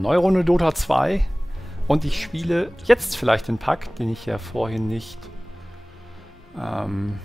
Neue Runde Dota 2. Und ich spiele jetzt vielleicht den Pack, den ich ja vorhin nicht... Ähm,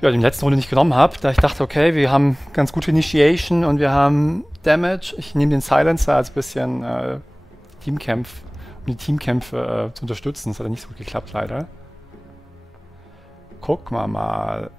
ja, die letzten Runde nicht genommen habe, da ich dachte, okay, wir haben ganz gute Initiation und wir haben Damage. Ich nehme den Silencer als bisschen äh, Teamkampf, um die Teamkämpfe äh, zu unterstützen. Das hat ja nicht so gut geklappt, leider. Gucken wir mal.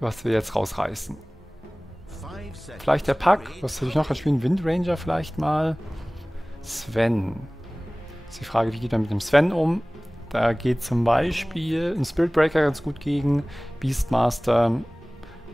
Was wir jetzt rausreißen. Vielleicht der Pack. Was soll ich noch spielen? Windranger vielleicht mal. Sven. Ist die Frage, wie geht man mit dem Sven um? Da geht zum Beispiel ein Spirit Breaker ganz gut gegen, Beastmaster,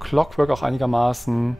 Clockwork auch einigermaßen.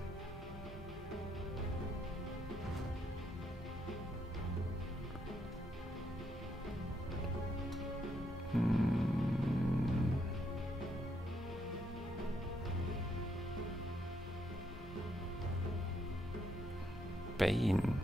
Bane.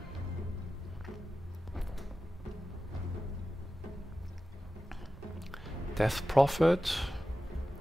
Death Prophet.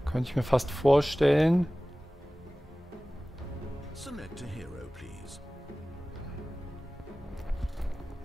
Könnte ich mir fast vorstellen.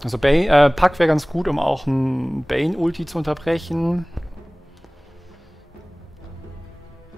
Also Bane, äh, Pack wäre ganz gut, um auch ein Bane-Ulti zu unterbrechen.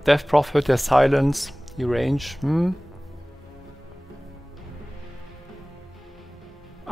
Death Prophet, der Silence, die Range. Hm.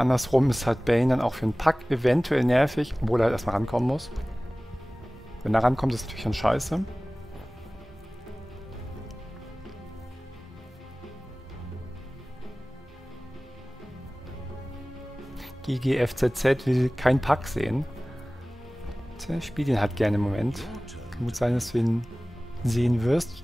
Andersrum ist halt Bane dann auch für einen Pack eventuell nervig, obwohl er halt erstmal rankommen muss. Wenn er rankommt, ist es natürlich dann scheiße. GGFZZ will kein Pack sehen. Tja, ich spiele ihn halt gerne im Moment. Kann gut sein, dass du ihn sehen wirst.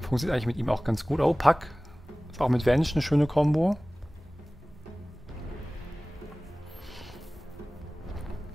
Funktioniert eigentlich mit ihm auch ganz gut. Oh, Pack. Ist auch mit Vanish eine schöne Kombo.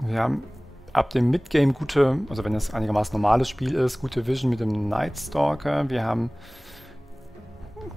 Wir haben ab dem Midgame gute, also wenn es einigermaßen normales Spiel ist, gute Vision mit dem Night Stalker. Wir haben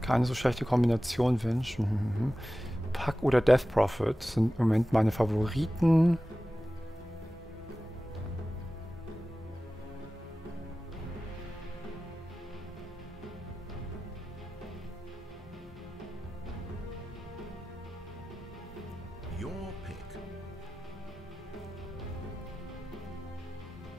keine so schlechte Kombination, Winch. Mhm. Puck oder Death Prophet sind im Moment meine Favoriten.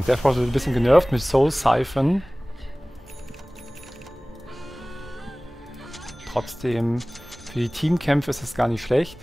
Gucken. Der wurde ein bisschen genervt mit Soul Siphon. Trotzdem, für die Teamkämpfe ist es gar nicht schlecht.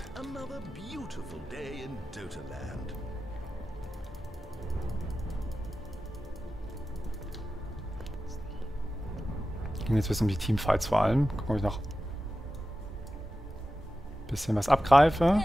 Ging jetzt ein bisschen um die Teamfights vor allem. Gucken, ob ich noch ein bisschen was abgreife.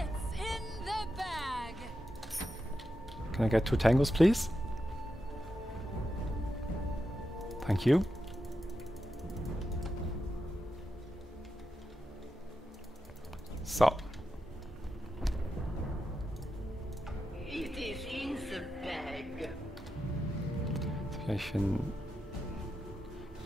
Can I get two tangos, please? Thank you. So. Ich finde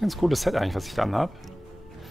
ganz cooles Set eigentlich, was ich dann habe.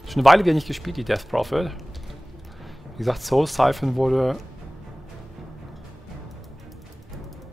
Schon eine Weile wieder nicht gespielt, die Death Prophet. Wie gesagt, Soul Siphon wurde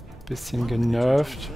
ein bisschen genervt.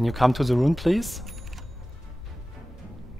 Can you come to the rune, please?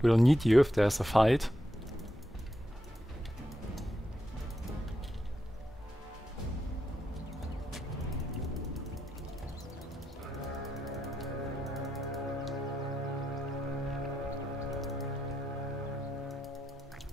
We'll need you if there's a fight.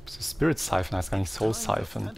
Spirit Siphon heißt gar nicht Soul Siphon.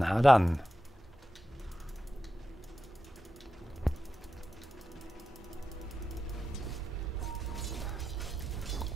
Na dann.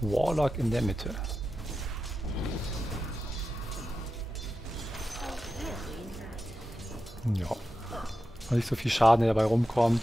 Warlock in der Mitte. Ja. Und nicht so viel Schaden, der dabei rumkommt.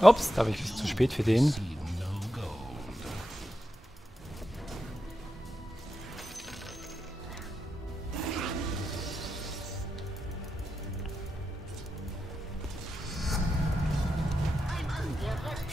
Ups, da bin ich ein bisschen zu spät für den.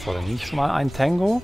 So, dann ich schon mal einen Tango.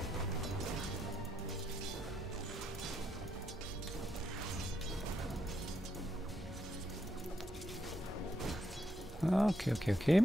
Ah, okay, okay, okay.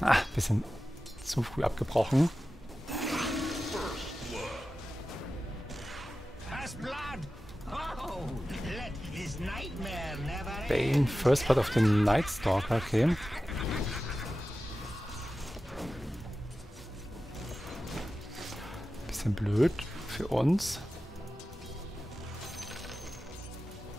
Ah, bisschen zu früh abgebrochen. Bane, First Blood of the Night Stalker, okay. Blöd für uns.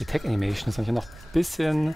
Attack Animation ist natürlich noch ein bisschen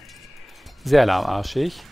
sehr lahmarschig.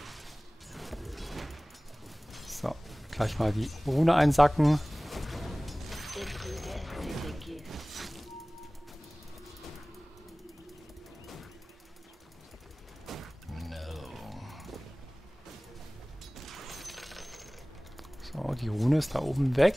So, gleich mal die Rune einsacken. So, die Rune ist da oben weg.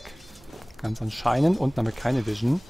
Ganz anscheinend. Und damit keine Vision.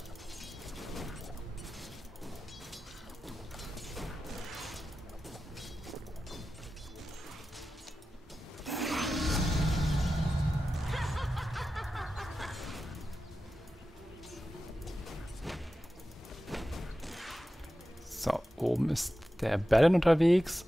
Der Baron unterwegs.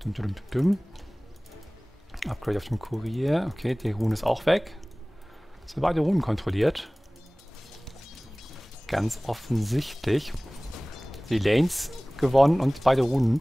Dum, dum, dum, dum. Upgrade auf dem Kurier. Okay, die Rune ist auch weg. So beide Runen kontrolliert. Ganz offensichtlich. Die Lanes gewonnen und beide Runen.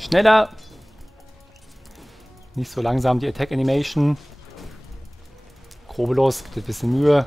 Schneller! Nicht so langsam die Attack Animation. Grobelos, gibt ein bisschen Mühe.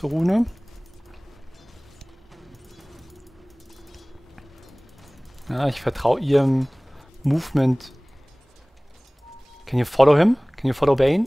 Zur Rune. Ja, ich vertraue ihrem Movement. Can you follow him? Can you follow Bane?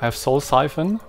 I have Soul Siphon.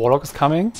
Warlock is coming.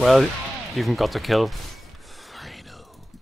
Well, even got the kill.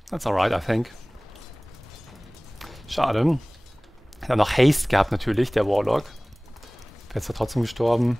That's alright, I think. Schade. Er hat noch Haste gehabt natürlich, der Warlock. Wäre jetzt trotzdem gestorben.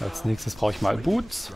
Als nächstes brauche ich mal Boots.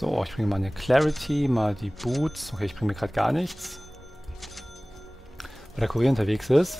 So, ich bringe mal eine Clarity, mal die Boots. Okay, ich bringe mir gerade gar nichts. Weil der Kurier unterwegs ist.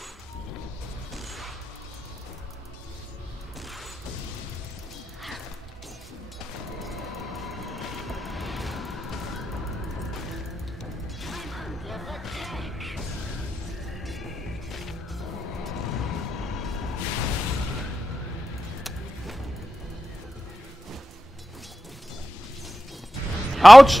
Autsch!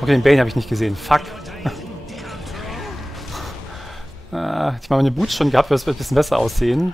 Okay, den Bane habe ich nicht gesehen. Fuck. äh, ich meine, meine Boots schon gehabt, wird es ein bisschen besser aussehen.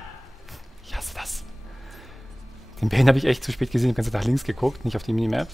Ich hasse das. Den Bane habe ich echt zu spät gesehen. Ich habe ganz nach links geguckt, nicht auf die Minimap.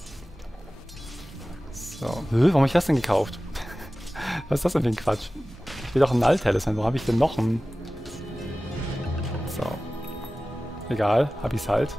So. Warum habe ich das denn gekauft? Was ist das denn für ein Quatsch? Ich will doch einen Null-Talisman. Wo habe ich denn noch einen? So. Egal, habe ich es halt.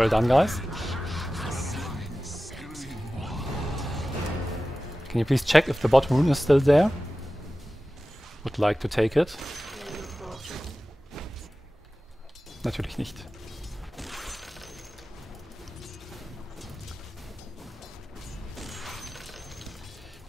Well done, guys. Can you please check if the bottom rune is still there? Would like to take it. Natürlich nicht.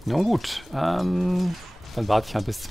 Nun gut, ähm, dann warte ich ein bis,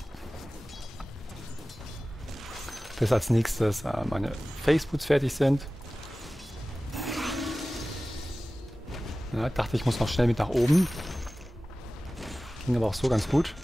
bis als nächstes äh, meine Facebooks fertig sind. Ja, dachte ich muss noch schnell mit nach oben. Ging aber auch so ganz gut.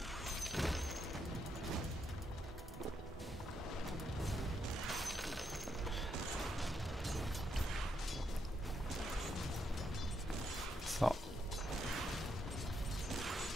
So.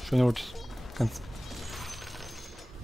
Schön gut. Ganz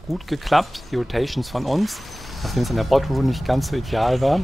gut geklappt. Die Rotations von uns. Nachdem es an der Bot Rune nicht ganz so ideal war.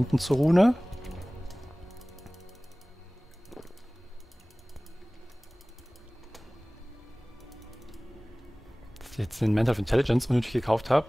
Unten zur Rune. Dass ich jetzt den Mental Intelligence unnötig gekauft habe.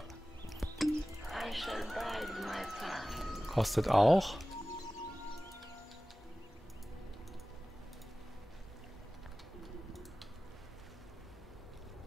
Kostet auch.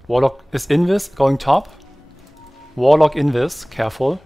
Warlock is invis, going top. Warlock invis, careful.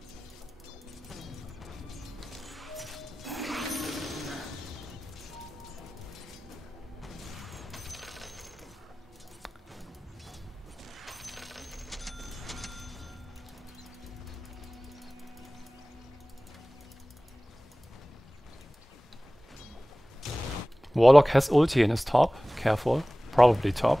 Warlock has ulti in his top. Careful. Probably top.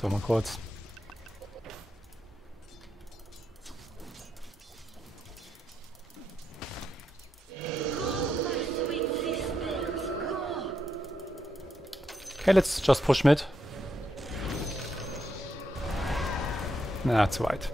So, mal kurz. Okay, let's just push mid. Na, zu weit.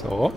So.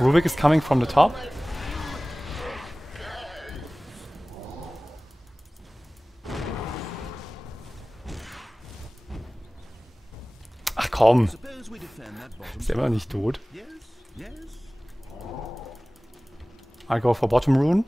Rubik is coming from the top. Ach komm. Ist immer nicht tot. I go for bottom rune.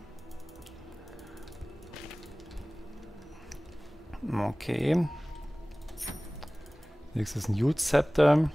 Okay. Nächstes ein Youth Scepter.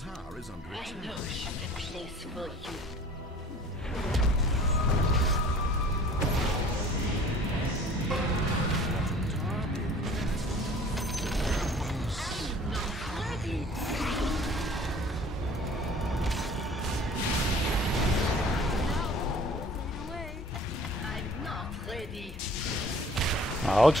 Autsch.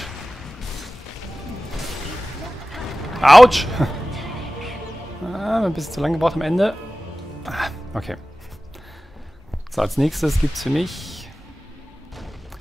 Autsch! ah, ein bisschen zu lange gebraucht am Ende. Ah, okay. So, als nächstes gibt es für mich...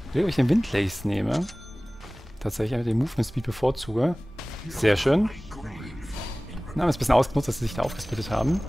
Ich will, ob ich den Windlace nehme. tatsächlich den Movement Speed bevorzuge. Sehr schön. Dann haben es ein bisschen ausgenutzt, dass sie sich da aufgesplittet haben.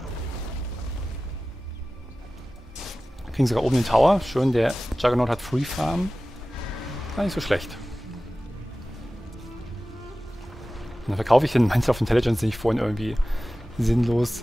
Kriegen sogar oben den Tower. Schön, der Juggernaut hat Free Farm. Gar nicht so schlecht. Und dann verkaufe ich den Mindset of Intelligence, den ich vorhin irgendwie sinnlos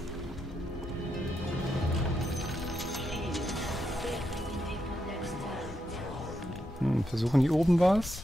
hm, versuchen die oben was.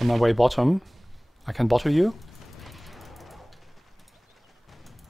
On my way bottom. I can bottle you.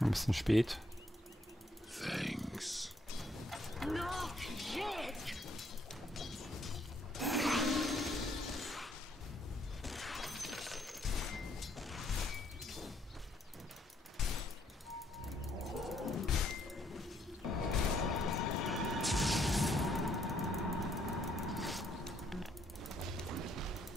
Ein bisschen spät.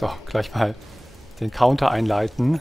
So, gleich mal den Counter einleiten.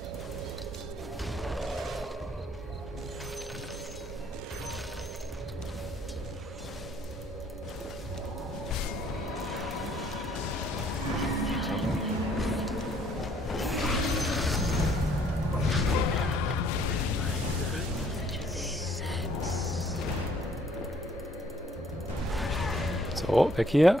Weg hier.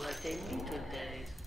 What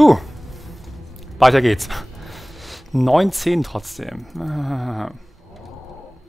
Puh. Weiter geht's. 19 trotzdem. Ah.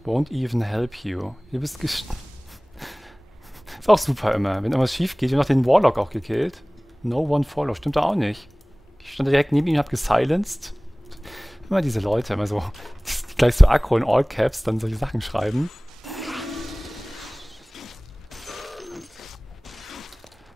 Won't even help you. Du bist gest Ist auch super immer. Wenn irgendwas schief geht, ich habe noch den Warlock auch gekillt. No one follow. Stimmt da auch nicht. Ich stand direkt neben ihm und hab gesilenced. Immer diese Leute, immer so, die gleich so aggro in All Caps dann solche Sachen schreiben.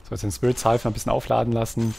So, jetzt den Spirit Cypher ein bisschen aufladen lassen.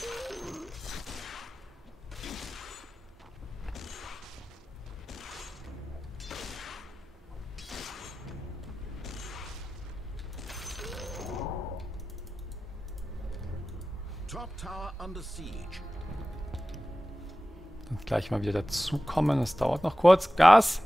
Dann gleich mal wieder dazukommen. Das dauert noch kurz. Gas!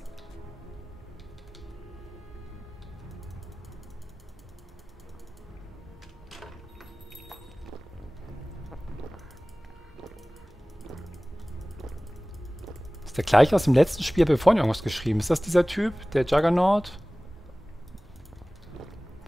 Ist der gleich aus dem letzten Spiel, habe ich vorhin irgendwas geschrieben. Ist das dieser Typ, der Juggernaut?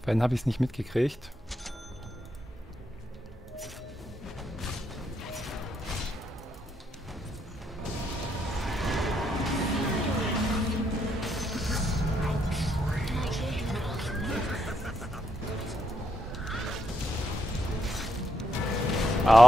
Wenn habe ich es nicht mitgekriegt.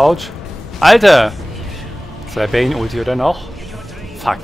Autsch. Alter! Das war Bane Ulti oder noch? Fuck.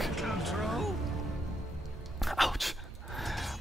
Autsch.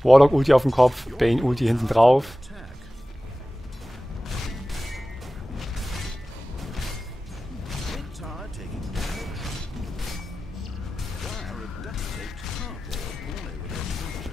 Warlock Ulti auf dem Kopf, Bane Ulti hinten drauf.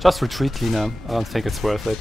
Just retreat cleaner. I don't think it's worth it.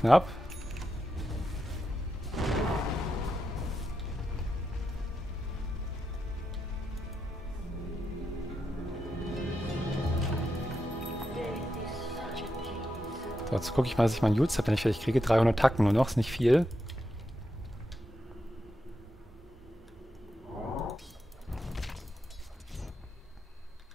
Knapp. So, jetzt gucke ich mal, dass ich meinen Jutz wenn ich vielleicht kriege. 300 Tacken nur noch, ist nicht viel.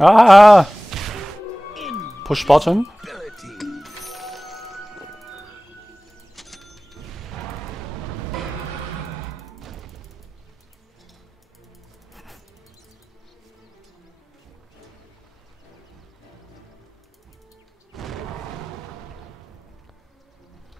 Ah! Push bottom.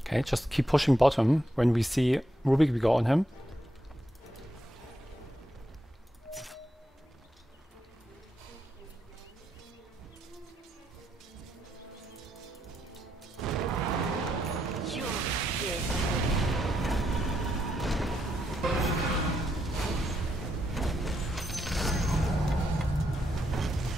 Okay, just keep pushing bottom when we see Rubik we go on him.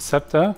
Scepter.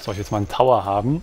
Soll ich jetzt mal einen Tower haben?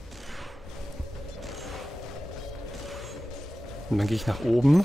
Und dann gehe ich nach oben.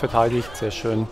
Verteidigt, sehr schön.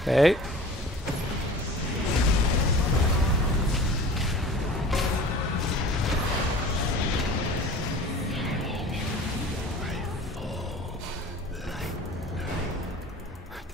Okay.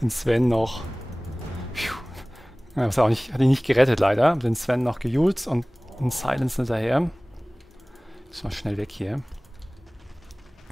Den Sven noch. Das auch nicht, hat ihn nicht gerettet leider. Den Sven noch gejult und einen Silence hinterher. Ist mal schnell weg hier.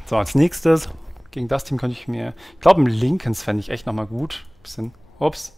So, als nächstes, gegen das Team könnte ich mir... Ich glaube, einen Lincolns fände ich echt nochmal gut. Bisschen... Ups.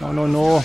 No, no, no.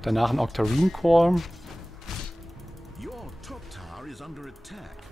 Danach ein Octarine Core. Your top tower is under attack.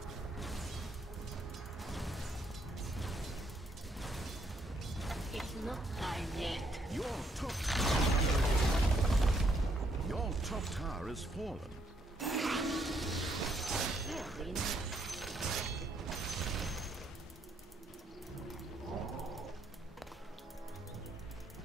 Not time yet. Your top tower is under attack. Your top tower has fallen.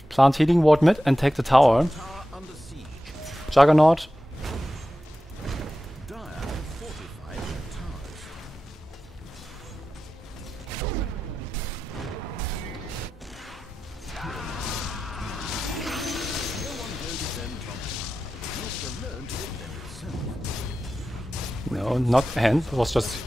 Plant Healing Ward mid and take the tower. Tower under siege. Juggernaut. No, not hand. It was just...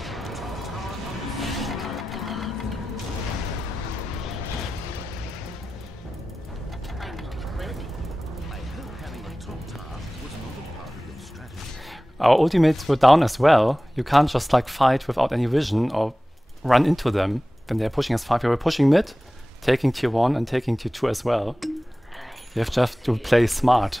Our ultimates were down as well. You can't just like fight without any vision or run into them when they're pushing us 5. We were pushing mid, taking tier 1 and taking tier 2 as well. You have just to play smart.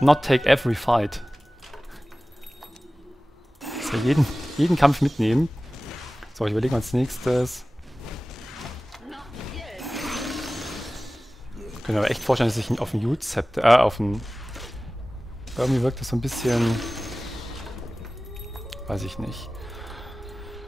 Not take every fight. So jeden, jeden Kampf mitnehmen. So, ich überlege mal als nächstes. Kann mir aber echt vorstellen, dass ich auf dem Youth Scepter, äh, auf dem... Irgendwie wirkt das so ein bisschen... Weiß ich nicht.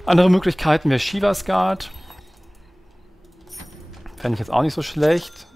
Andere Möglichkeiten wäre Shivas Guard. Fände ich jetzt auch nicht so schlecht.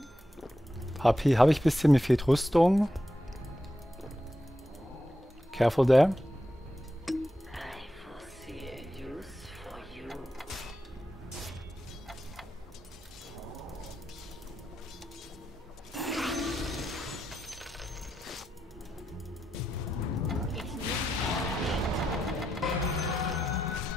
HP habe ich ein bisschen, mir fehlt Rüstung. Careful there.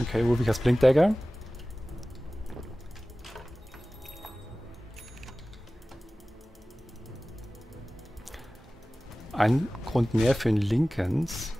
Okay, Rubik has Blink Dagger. Ein Grund mehr für den Linkens.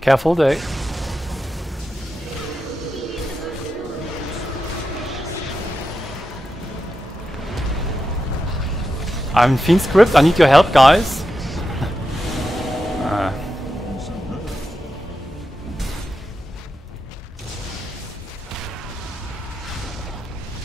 Careful, they I'm Fiend Script, I need your help, guys. ah.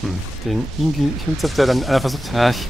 Hm, den Ingi Hützep, der dann einer versucht, ja, ich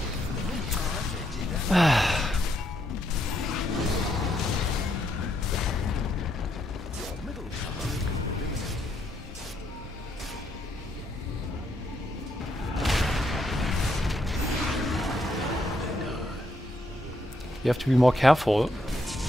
be more careful.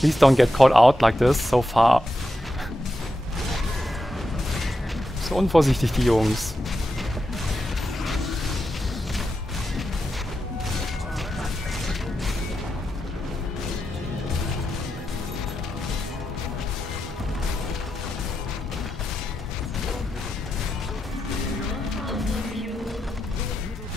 Please don't get caught out like this so far. so unvorsichtig, die Jungs.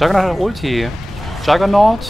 Juggernaut hat Ulti. Juggernaut,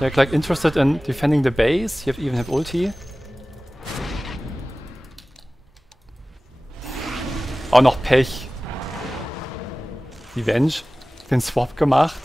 they're like interested in defending the base. You have even have Ulti. Auch noch Pech. Revenge den Swap gemacht.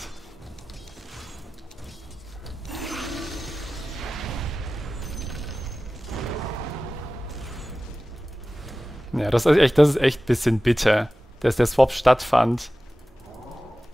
Ja, das ist echt, das ist echt ein bisschen bitter, dass der Swap stattfand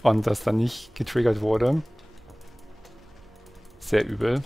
und das dann nicht getriggert wurde. Sehr übel.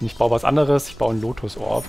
Und ich baue was anderes, ich baue einen Lotus Orb.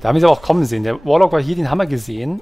Da haben wir es aber auch kommen sehen. Der Warlock war hier, den haben wir gesehen.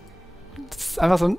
Das ist einfach so ein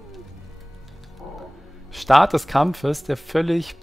Start des Kampfes, der völlig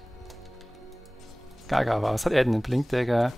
Gaga war. Was hat er denn? Blinkdagger,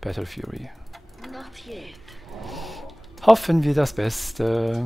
Battle Fury. Hoffen wir das Beste.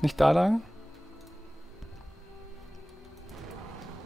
Nicht da lang?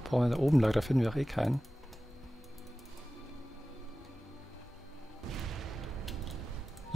Brauchen wir da oben lang, da finden wir auch eh keinen.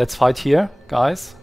Let's fight here, guys.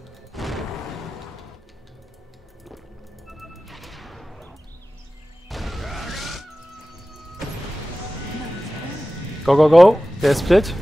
Go, go, go. Der Split.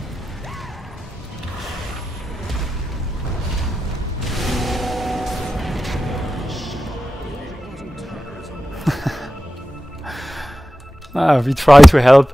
ah, we try to help.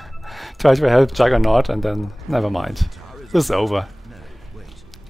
try to help Juggernaut and then never mind. This is over.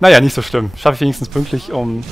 Naja, nicht so schlimm. Schaffe ich wenigstens pünktlich um,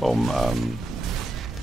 um ähm,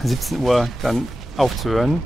17 Uhr dann aufzuhören.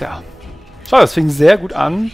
Tja. Schau, das fing sehr gut an.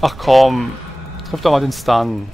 Ach komm. Triff doch mal den Stun.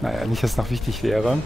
Naja, nicht, dass es noch wichtig wäre.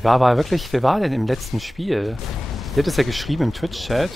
Wer war, war wirklich, wer war denn im letzten Spiel? Der hat es ja geschrieben im Twitch-Chat.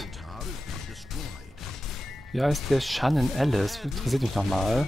Wie heißt der? Shannon Alice. Interessiert mich nochmal.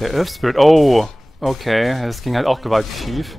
Der Earth Spirit. Oh, okay. Das ging halt auch gewaltig schief.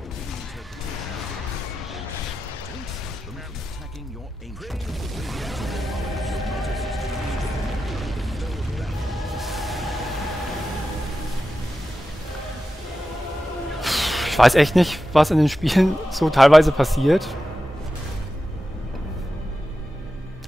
Ich weiß echt nicht, was in den Spielen so teilweise passiert.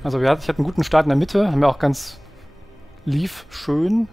Also ich hatte einen guten Start in der Mitte, haben wir auch ganz lief schön.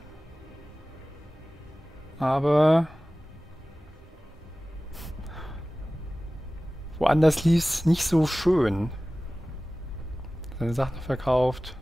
Aber woanders lief es nicht so schön. Seine Sachen verkauft.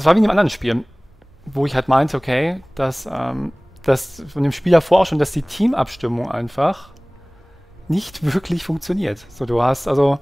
Das war wie in einem anderen Spiel, wo ich halt meinte, okay, dass, ähm, dass von dem Spieler vor auch schon, dass die Teamabstimmung einfach nicht wirklich funktioniert. So, du hast also,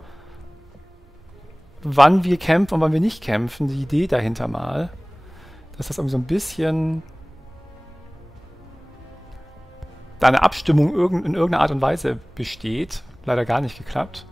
wann wir kämpfen und wann wir nicht kämpfen, die Idee dahinter mal, dass das irgendwie so ein bisschen deine Abstimmung in irgendeiner Art und Weise besteht. Leider gar nicht geklappt.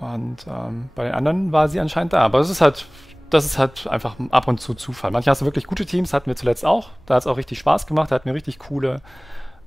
Und ähm, bei den anderen war sie anscheinend da. Aber das ist halt, das ist halt einfach ab und zu Zufall. Manchmal hast du wirklich gute Teams, hatten wir zuletzt auch. Da hat es auch richtig Spaß gemacht, da hatten wir richtig coole,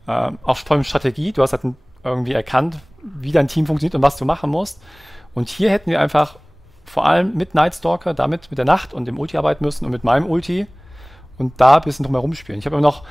äh, auch vor allem Strategie. Du hast halt irgendwie erkannt, wie dein Team funktioniert und was du machen musst. Und hier hätten wir einfach vor allem mit Nightstalker, damit mit der Nacht und dem Ulti arbeiten müssen und mit meinem Ulti und da ein bisschen drumherum spielen. Ich habe immer noch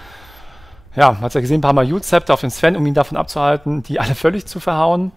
ja, hat ja gesehen, ein paar Mal Youth-Scepter auf den Sven, um ihn davon abzuhalten, die alle völlig zu verhauen.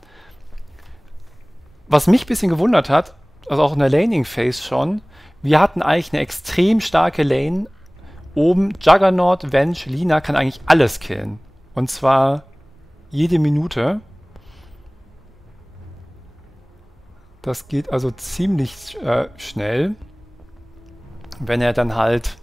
Was mich ein bisschen gewundert hat, also auch in der Laning-Phase schon, wir hatten eigentlich eine extrem starke Lane. Oben Juggernaut, Venge, Lina kann eigentlich alles killen. Und zwar jede Minute. Das geht also ziemlich äh, schnell. Wenn er dann halt...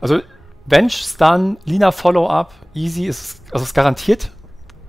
Also Bench, Stun, Lina Follow-up, easy, ist, also ist garantiert,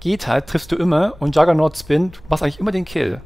geht halt, triffst du immer und Juggernaut Spin, du machst eigentlich immer den Kill.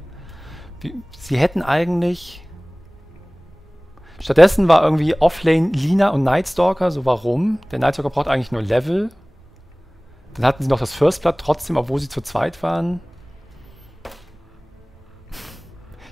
Sie hätten eigentlich... Stattdessen war irgendwie Offlane Lina und Nightstalker, so warum? Der Nightstalker braucht eigentlich nur Level. Dann hatten sie noch das First Blood trotzdem, obwohl sie zu zweit waren.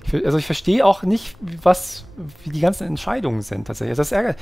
Ich, also ich verstehe auch nicht, was, wie die ganzen Entscheidungen sind tatsächlich. Also das ärgert.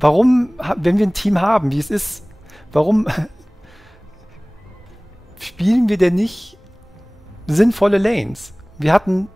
Warum, wenn wir ein Team haben, wie es ist, warum spielen wir denn nicht sinnvolle Lanes? Wir hatten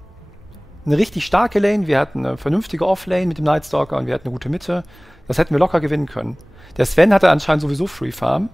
eine richtig starke Lane, wir hatten eine vernünftige Off-Lane mit dem Nightstalker und wir hatten eine gute Mitte. Das hätten wir locker gewinnen können. Der Sven hatte anscheinend sowieso Free Farm.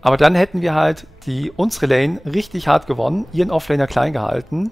Aber dann hätten wir halt die unsere Lane richtig hart gewonnen, ihren Offlaner klein gehalten.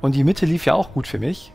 Und die Mitte lief ja auch gut für mich.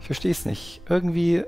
Ich verstehe es nicht. Irgendwie.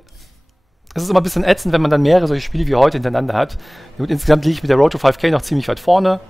Es ist immer ein bisschen ätzend, wenn man dann mehrere solche Spiele wie heute hintereinander hat. Gut, insgesamt liege ich mit der Road to 5K noch ziemlich weit vorne.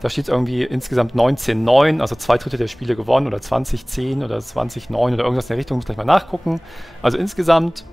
Da steht irgendwie insgesamt 19-9, also zwei Drittel der Spiele gewonnen oder 20-10 oder 20-9 oder irgendwas in der Richtung, muss gleich mal nachgucken. Also insgesamt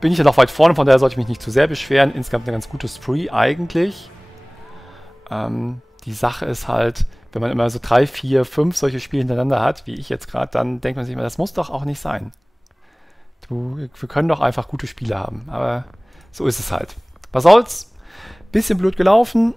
bin ich ja noch weit vorne, von daher sollte ich mich nicht zu sehr beschweren. Insgesamt eine ganz gute Spree eigentlich. Ähm, die Sache ist halt, wenn man immer so drei, vier, fünf solche Spiele hintereinander hat, wie ich jetzt gerade, dann denkt man sich immer, das muss doch auch nicht sein. Du, wir können doch einfach gute Spiele haben. Aber so ist es halt. Was soll's? Bisschen blöd gelaufen.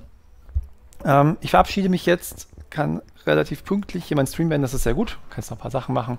Ähm, ich verabschiede mich jetzt. Kann relativ pünktlich hier mein Stream beenden. Das ist sehr gut. Kannst noch ein paar Sachen machen.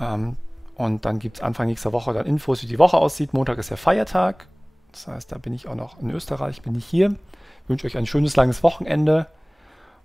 Ähm, und dann gibt es Anfang nächster Woche dann Infos, wie die Woche aussieht. Montag ist der Feiertag. Das heißt, da bin ich auch noch in Österreich, bin ich hier. Ich wünsche euch ein schönes, langes Wochenende.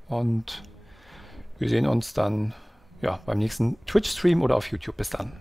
Und wir sehen uns dann ja, beim nächsten Twitch-Stream oder auf YouTube. Bis dann.